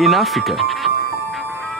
In Africa,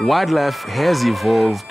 wildlife has evolved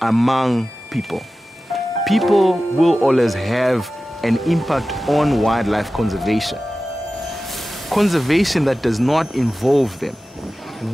among people. People will always have an impact on wildlife conservation. Conservation that does not involve them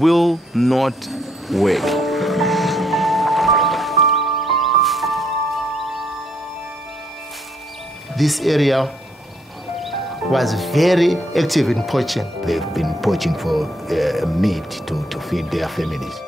will not work. This area was very active in poaching. They've been poaching for uh, meat to, to feed their families.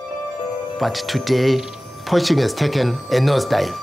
But today, poaching has taken a nosedive.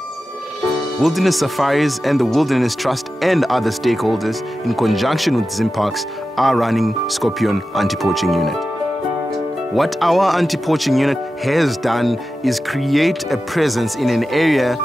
Wilderness Safaris and the Wilderness Trust and other stakeholders, in conjunction with Zimparks, are running Scorpion Anti-Poaching Unit. What our anti-poaching unit has done is create a presence in an area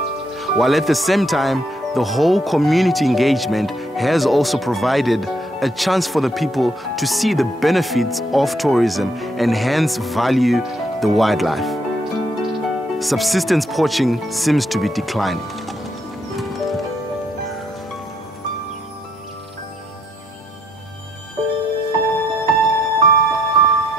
while at the same time the whole community engagement has also provided a chance for the people to see the benefits of tourism and hence value the wildlife. Subsistence poaching seems to be declining.